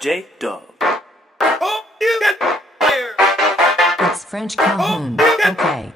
J Dub. Oh, you get fired. It's French Calhoun. Oh, okay.